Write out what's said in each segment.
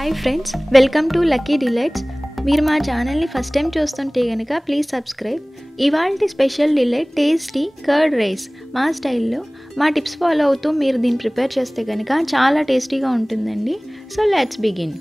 Hi friends, welcome to Lucky Delights. మీరు మా ఛానల్ని ఫస్ట్ టైం చూస్తుంటే కనుక ప్లీజ్ సబ్స్క్రైబ్ ఇవాళ special delay tasty curd rice మా స్టైల్లో మా టిప్స్ ఫాలో అవుతూ మీరు దీన్ని ప్రిపేర్ చేస్తే కనుక చాలా టేస్టీగా ఉంటుందండి. సో లెట్స్ బిగిన్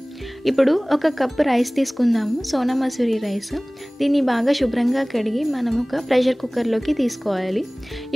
ఇప్పుడు ఒక కప్పు రైస్ తీసుకుందాము సోనా మసూరి రైస్ దీన్ని బాగా శుభ్రంగా కడిగి మనం ఒక ప్రెషర్ కుక్కర్లోకి తీసుకోవాలి.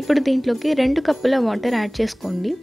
ఇప్పుడు దీంట్లోకి రెండు కప్పుల వాటర్ యాడ్ చేసుకోండి.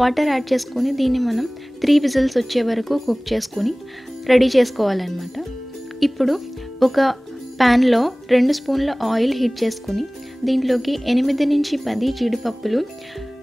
వాటర్ యాడ్ చేసుకొని దీన్ని మనం త్రీ విజిల్స్ వచ్చే వరకు కుక్ చేసుకొని రెడీ చేసుకోవాలన్నమాట. ఇప్పుడు ఒక ప్యాన్లో రెండు స్పూన్ల ఆయిల్ హీట్ చేసుకుని దీంట్లోకి ఎనిమిది నుంచి పది జీడిపప్పులు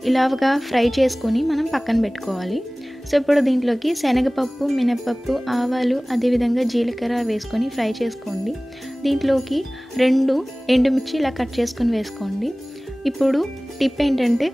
ఇలాగా ఫ్రై చేసుకొని మనం పక్కన పెట్టుకోవాలి. సో ఇప్పుడు దీంట్లోకి శనగపప్పు మినపప్పు ఆవాలు అదేవిధంగా జీలకర్ర వేసుకొని ఫ్రై చేసుకోండి. దీంట్లోకి రెండు ఎండుమిర్చి ఇలా కట్ చేసుకొని వేసుకోండి. ఇప్పుడు టిప్ ఏంటంటే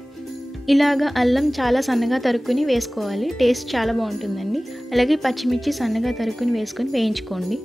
ఇలాగ అల్లం చాలా సన్నగా తరుక్కుని వేసుకోవాలి. టేస్ట్ చాలా బాగుంటుందండి. అలాగే పచ్చిమిర్చి సన్నగా తరుక్కుని వేసుకొని వేయించుకోండి.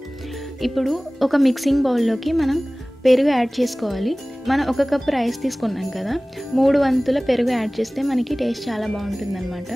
ఇప్పుడు ఒక మిక్సింగ్ బౌల్లోకి మనం పెరుగు యాడ్ చేసుకోవాలి. మనం ఒక కప్పు రైస్ తీసుకున్నాం కదా మూడు వంతుల పెరుగు యాడ్ చేస్తే మనకి టేస్ట్ చాలా బాగుంటుందన్నమాట.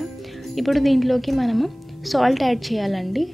ఇప్పుడు దీంట్లోకి మనము సాల్ట్ యాడ్ చేయాలండి.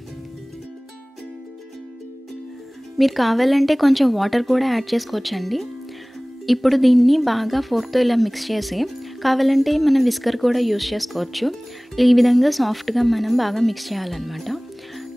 మీరు కావాలంటే కొంచెం వాటర్ కూడా యాడ్ చేసుకోవచ్చండి. ఇప్పుడు దీన్ని బాగా ఫోర్క్తో ఇలా మిక్స్ చేసి కావాలంటే మనం విస్కర్ కూడా యూస్ చేసుకోవచ్చు. ఈ విధంగా సాఫ్ట్గా మనం బాగా మిక్స్ చేయాలన్నమాట.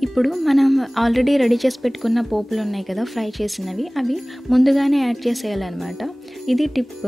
ఇప్పుడు మనం ఆల్రెడీ రెడీ చేసి పెట్టుకున్న పోపులు ఉన్నాయి కదా ఫ్రై చేసినవి అవి ముందుగానే యాడ్ చేసేయాలన్నమాట. ఇది టిప్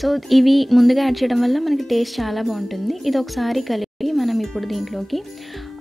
సో ఇవి ముందుగా యాడ్ చేయడం వల్ల మనకి టేస్ట్ చాలా బాగుంటుంది. ఇది ఒకసారి కలిపి మనం ఇప్పుడు దీంట్లోకి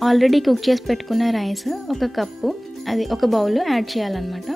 ఆల్రెడీ కుక్ చేసి పెట్టుకున్న రైస్ ఒక కప్పు అది ఒక బౌల్ యాడ్ చేయాలన్నమాట.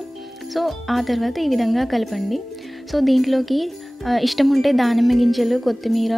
సో ఆ తర్వాత ఈ విధంగా కలపండి. సో దీంట్లోకి ఇష్టం ఉంటే దానిమ్మ గింజలు కొత్తిమీర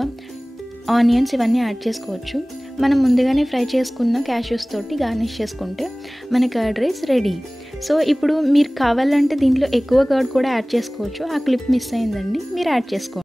ఆనియన్స్ ఇవన్నీ యాడ్ చేసుకోవచ్చు. మనం ముందుగానే ఫ్రై చేసుకున్న క్యాష్యూస్ తోటి గార్నిష్ చేసుకుంటే మన కర్డ్ రైస్ రెడీ. సో ఇప్పుడు మీరు కావాలంటే దీంట్లో ఎక్కువ కర్డ్ కూడా యాడ్ చేసుకోవచ్చు. ఆ క్లిప్ మిస్ అయిందండి మీరు యాడ్ చేసుకోండి.